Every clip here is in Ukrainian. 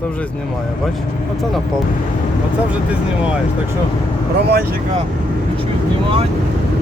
Це вже знімає, бачиш? Оце на пол. Оце вже ти знімаєш. Так що романчика чуть знімати.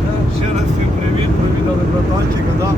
Е, Ще раз всім привіт, провідали братанчика, да?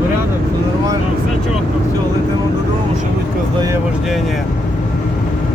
Порядок, все нормально. Все чітко. Все, летимо додому, швидко здає вождення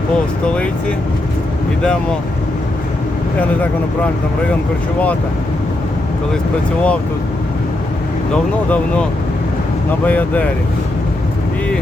по столиці. Йдемо, я не так воно правильно, там район Корчувата. Колись працював тут давно-давно на Баядері. І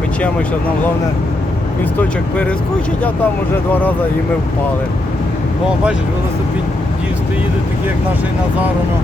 печемо, що нам головне місточок перескочить, а там уже два рази і ми впали. О, бачиш, велосипедісти їдуть такі, як наші Назарово.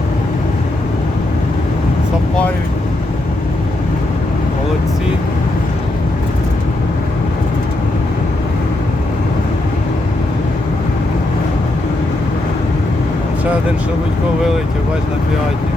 Сапають. Молодці. Ще один шелудько вилетів, бач на п'яті.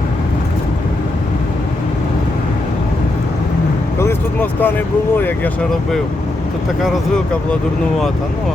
Колись тут моста не було, як я ще робив. Тут така розвилка була дурнувата. Ну,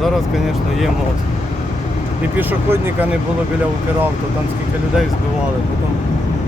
зараз, звісно, є мост. І пішохідника не було біля Укравто, там скільки людей збивали, потім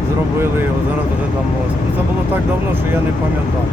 зробили його, зараз вже там мост. Ну, Це було так давно, що я не пам'ятаю.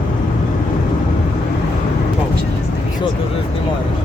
Що ти вже знімаєш?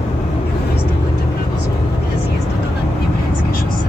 Використовуйте праву смугу для з'їзду до Наддніпрянське шосе.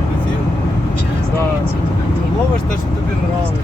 Через Да. 900 метрів. Ловиш те, що тобі нравиться.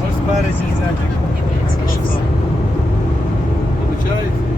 Для спереді зняти. Получається?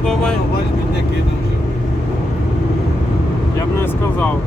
Ну давай. Я б не сказав.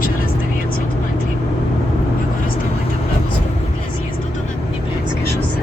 Через 900 метрів. Використовуйте праву смугу для з'їзду до Наддніпрянське шосе.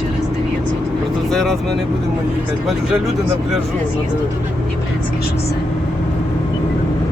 Через 900 метрів. Просто цей раз ми не будемо їхати. Бач, вже люди на пляжу. Для з'їзду надивились. до Наддніпрянське шосе.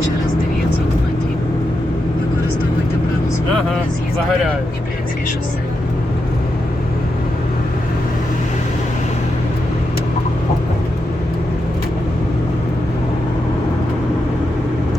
Через 900 метрів. Використовуйте праву смугу Ага, загоряють. Шосе.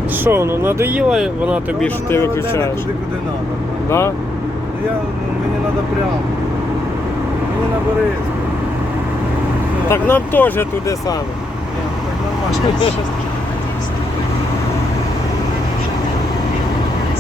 Що, ну надоїла вона тобі, що ти виключаєш? Туди, куди треба. Да? Ну, Я, ну, мені треба прямо. Мені на Бориску. Так нам теж туди саме. Ні, Так нормально. Через 6 кілометрів 100 метрів.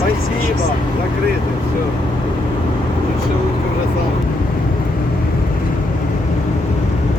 Спасибо. Закрите. Все. Лучше вже сам.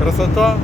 Красота.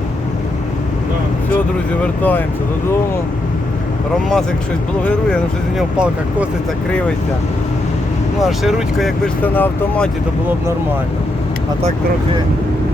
Все, друзі, вертаємося додому. Ромасик щось блогерує, ну щось у нього палка коситься, кривиться. Ну, а ще ручка, якби ж це на автоматі, то було б нормально. А так трохи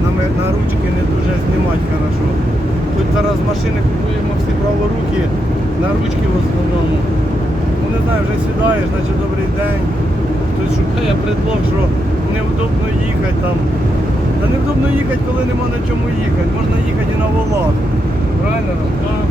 на, на ручки не дуже знімати хорошо. Тут зараз машини купуємо всі праворуки, на ручки в основному. Ну не знаю, вже сідаєш, значить добрий день. Хтось шукає предлог, що невдобно їхати там. Та невдобно їхати, коли нема на чому їхати. Можна їхати і на волах. Правильно? Так.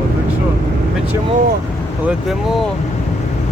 О, так що печемо, летимо.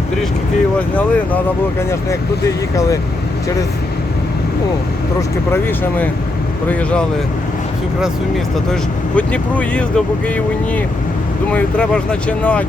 Трішки Києва зняли, треба було, звісно, як туди їхали через ну, трошки правіше ми проїжджали всю красу міста. Тож по Дніпру їздив, по Києву ні. Думаю, треба ж починати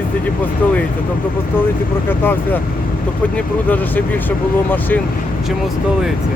їздити по столиці. Тобто по столиці прокатався, то по Дніпру навіть ще більше було машин, ніж у столиці.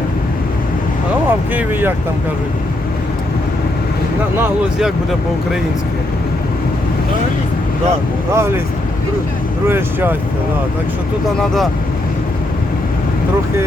Ну, а в Києві як там кажуть? На- Наглость як буде по-українськи? Да, наглість, друге щастя. Да. Так що тут треба трохи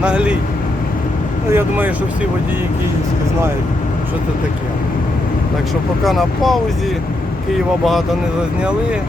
нагліть. Ну, я думаю, що всі водії київські знають, що це таке. Так що поки на паузі, Києва багато не зазняли,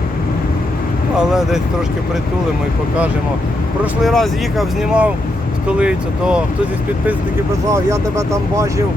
але десь трошки притулимо і покажемо. Прошлий раз їхав, знімав столицю, то хтось із підписників писав, я тебе там бачив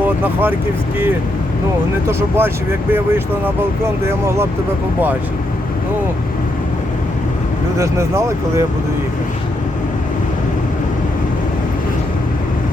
от, на Харківській. Ну, не то, що бачив, якби я вийшла на балкон, то я могла б тебе побачити. Ну, люди ж не знали, коли я буду їхати.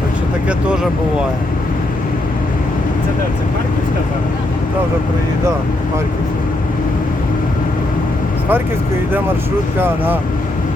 Так що таке теж буває. Це де? Це Харківська Та вже приїда Харківська. З Харківської йде маршрутка на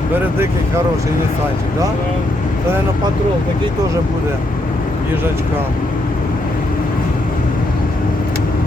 Бередикий хороший Нісанчик, да? Це, мабуть, патрол, такий теж буде їжачка.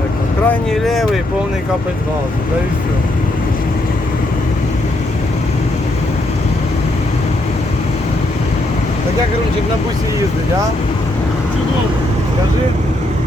Так, крайній лівий, повний капець газу, да і все. Так як Рунчик на бусі їздить, а? Чудово. Скажи,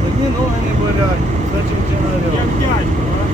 одні ноги не болять, Як дядько, а?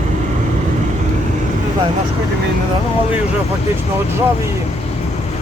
Не знаю, наскільки ми її не. Ну, малий вже фактично отжав її.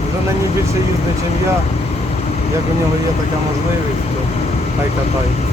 Вже на ній більше їздить, ніж я. Як у нього є така можливість, то хай катається.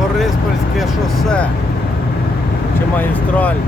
Бориспольське шосе чи магістраль.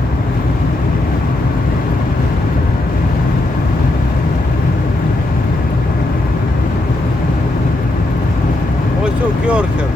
Ось керхер.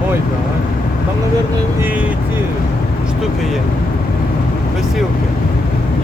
Мойка, а? Там, мабуть, і ці штуки є. Весілки.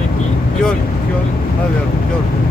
Які? Кьор, кьор, наверное, Кьорхер.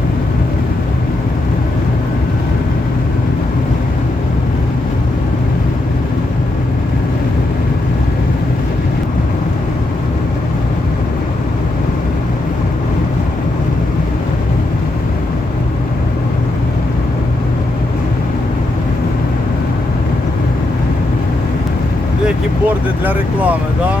Деякі борди для реклами, да?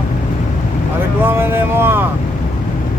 а реклами нема.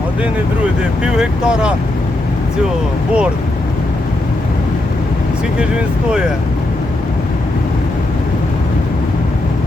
Один і другий, пів гектара цього борд. Скільки ж він стоїть?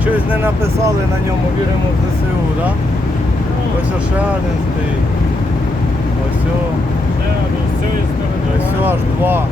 Щось не написали на ньому, віримо в ЗСУ, да? Ось ще один стоїть. Ось о. Ось аж два.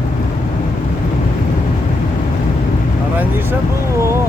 А раніше було.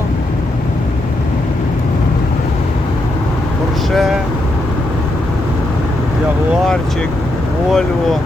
Вольво,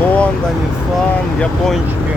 Honda, Nissan, япончики.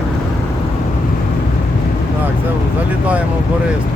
Так, залітаємо в Бориспіль.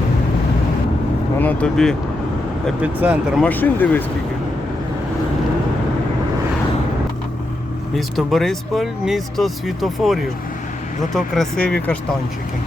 Воно тобі епіцентр машин дивись скільки. Місто Борисполь, місто світофорів. Зато красиві каштанчики.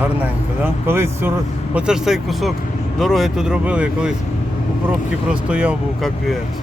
Гарненько, да? Колись цю... Оце ж цей кусок дороги тут робили, колись у пробці простояв був капець.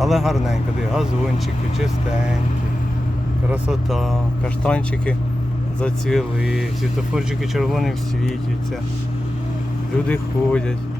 Але гарненько, де газончики, чистенькі, красота, каштанчики зацвіли, світофорчики червоним світяться, люди ходять.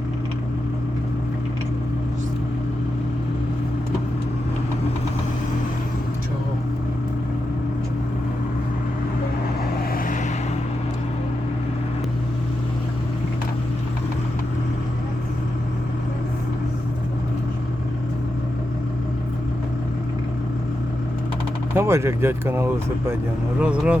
Бач, як дядько на велосипеді. ну, Раз, раз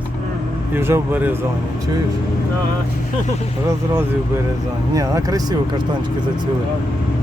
і вже в Березані. Чуєш? Ага. Раз, раз і в Березані. Ні, на красиво каштанчики зацвіли.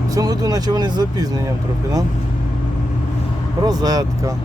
В цьому году наче вони з запізненням трохи, да? Розетка.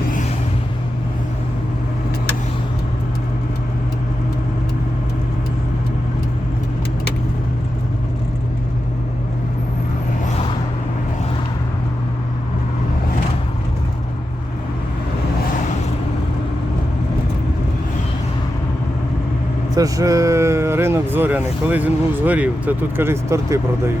Це ж е, ринок зоряний. Колись він був згорів. Це тут, кажуть, торти продають.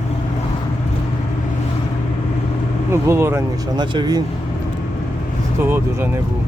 Ну, було раніше, наче він з того вже не був.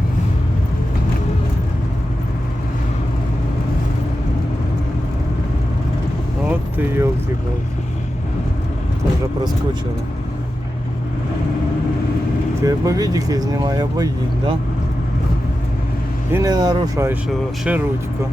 От ти йолки Це вже проскочили. Ти або відіки знімай, або їдь, да? І не нарушай, що ширудько.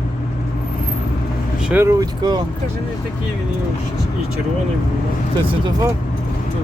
Ширудько. Каже, не такий він і- і червоний був. Це світофор?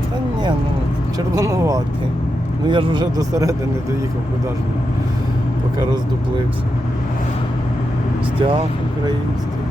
Та ні, ну червонуватий. Ну я ж вже до середини доїхав, куди ж мені, поки роздуплився. Стяг український.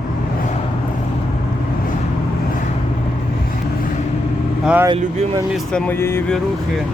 Ай, любиме місце моєї вірухи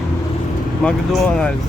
Макдональдс.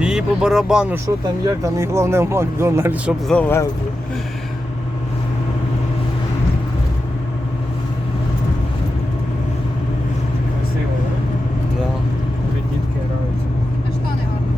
Її по барабану, що там, як там, і головне в Макдональдс, щоб завезли. Красиво, так? Да. Вже дітки граються. А що не гарно?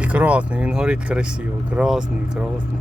І красний, він горить красиво. Красний, красний.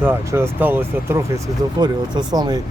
Так, ще залишилося трохи світофорів. Оце самий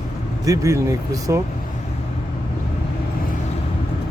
дебільний кусок.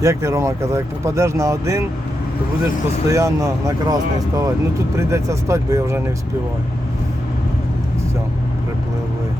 Як ти Рома казав, як попадеш на один, то будеш постійно на красний ставати. Ну тут прийдеться стати, бо я вже не вспіваю. Все, припливли.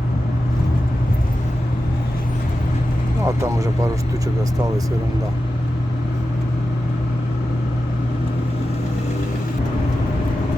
Ну а там вже пару штучок осталось ерунда.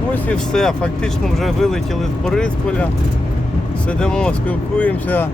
Ось і все. Фактично вже вилетіли з Борисполя. Сидимо, спілкуємося,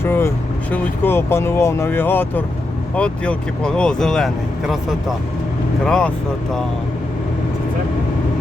що Шелудько опанував навігатор. От тілки О, зелений, красота. Красота. Це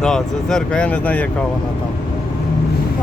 Да, це церква, я не знаю, яка вона там.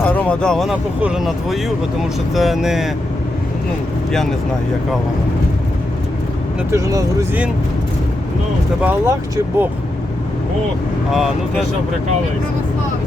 А, Рома, да, вона похожа на твою, тому що це не. Ну, я не знаю, яка вона. Ну ти ж у нас грузин, Ну, тебе Аллах чи Бог? Бог, А, ну ти значить, що прикалуєшся?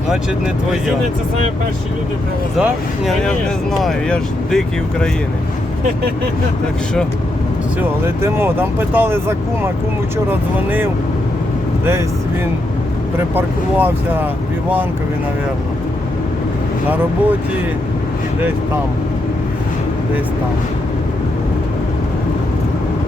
значить не твоя. Грузини це самі перші люди привезли. Так? Ні, я ж не знаю, я ж дикий України. Так що, все, летимо. Там питали за кума, кум вчора дзвонив. Десь він припаркувався в Іванкові, мабуть. На роботі і десь там. Десь там.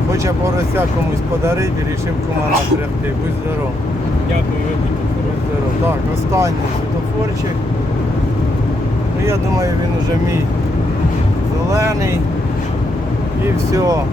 Хоче порося комусь подарити, вирішив кума напрягти. Будь здоров. Дякую, Будь здоров. Так, останній світофорчик. Ну я думаю, він уже мій зелений. І все.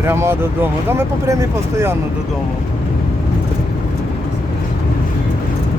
Прямо додому. Та ми по прямій постійно додому.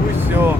Усьо.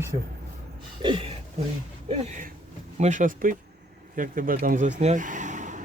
Усьо. Миша спить. Як тебе там заснять?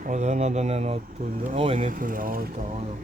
От треба не на туди. Ой, не туди, а ось там. воно.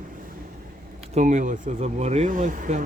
Втомилося, заборилося.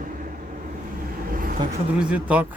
Так що, друзі, так.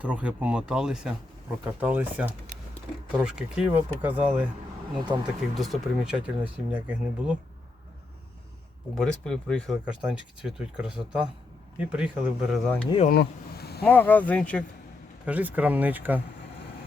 Трохи помоталися, прокаталися. Трошки Києва показали. Ну там таких достопримічательностей ніяких не було. У Борисполі приїхали, каштанчики цвітуть, красота. І приїхали в Березань. І воно магазинчик, кажіть крамничка.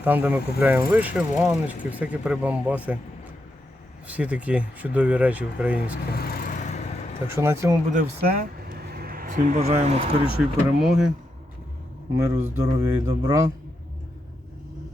Там, де ми купуємо вишиваночки, всякі прибамбаси. Всі такі чудові речі українські. Так що на цьому буде все. Всім бажаємо скорішої перемоги, миру, здоров'я і добра.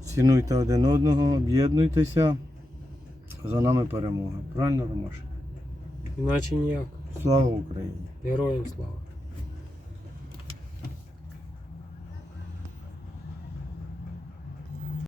Цінуйте один одного, об'єднуйтеся. За нами перемога. Правильно, Ромаш? Іначе ніяк. Слава Україні! Героям слава.